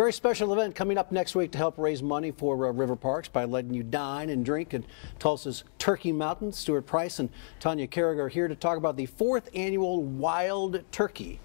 Very special event coming up next week to help raise money for uh, River Parks by letting you dine and drink at Tulsa's Turkey Mountain. Stuart Price and Tanya Carriger are here to talk about the fourth annual Wild Turkey.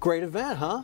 Great event, huh?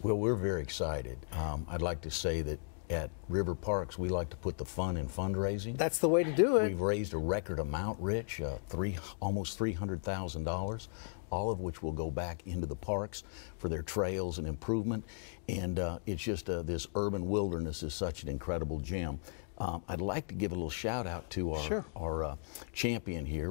Well, we're very excited. Um, I'd like to say that at River Parks, we like to put the fun in fundraising. That's the way to do it. We've raised a record amount, Rich, uh, three, almost $300,000, all of which will go back into the parks for their trails and improvement. And uh, it's just uh, this urban wilderness is such an incredible gem. Um, I'd like to give a little shout out to our, Sure. our uh, champion here,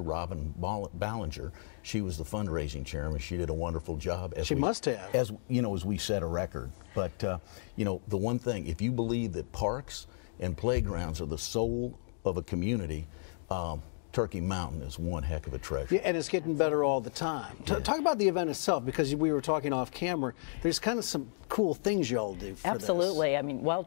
Robin Ball- Ballinger. She was the fundraising chairman. She did a wonderful job. As She we- must have. As you know, as we set a record. But uh, you know, the one thing, if you believe that parks and playgrounds are the soul of a community, um, Turkey Mountain is one heck of a treasure. Yeah, and it's getting better all the time. T- Talk about the event itself because we were talking off camera. There's kind of some cool things y'all do. For this. Absolutely. I mean, Wild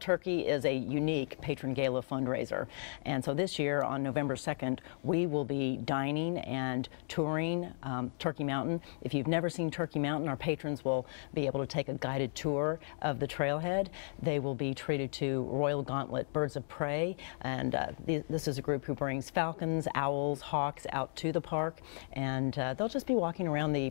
Turkey is a unique patron gala fundraiser. And so this year on November 2nd, we will be dining and touring um, Turkey Mountain. If you've never seen Turkey Mountain, our patrons will be able to take a guided tour of the trailhead. They will be treated to Royal Gauntlet Birds of Prey. And uh, th- this is a group who brings falcons, owls, hawks out to the park. And uh, they'll just be walking around the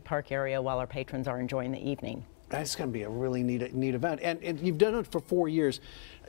park area while our patrons are enjoying the evening. That's going to be a really neat, neat event. And, and you've done it for four years.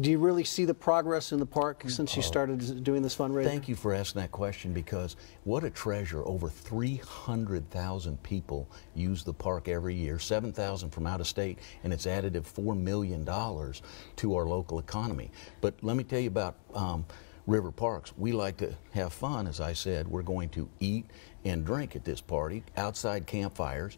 Do you really see the progress in the park since you started doing this fundraiser? Thank you for asking that question because what a treasure. Over 300,000 people use the park every year, 7,000 from out of state, and it's added $4 million to our local economy. But let me tell you about um, River Parks. We like to have fun, as I said. We're going to eat and drink at this party, outside campfires.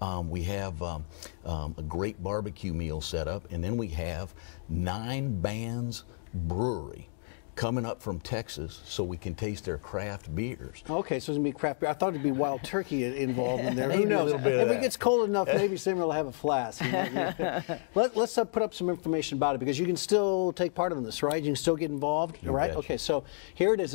Um, we have um, um, a great barbecue meal set up, and then we have Nine Bands Brewery coming up from Texas so we can taste their craft beers. Okay, so it's going to be craft beer. I thought it'd be wild turkey involved in there. Who knows? if it gets cold enough, maybe Samuel will have a flask. Let, us uh, put up some information about it because you can still take part in this, right? You can still get involved, You right? Okay, so here it is.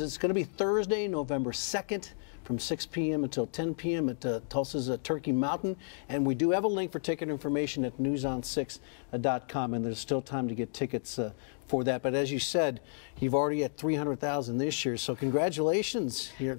It's going to be Thursday, November 2nd from 6 p.m. until 10 p.m. at uh, Tulsa's uh, Turkey Mountain. And we do have a link for ticket information at newson6.com, and there's still time to get tickets uh, for that. But as you said, you've already at 300,000 this year, so congratulations. You're,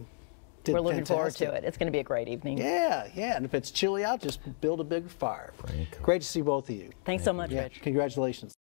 did We're looking forward to it. It's going to be a great evening. Yeah, yeah. And if it's chilly out, just build a big fire. Franco. Great to see both of you. Thanks so much, Yeah, Rich. congratulations.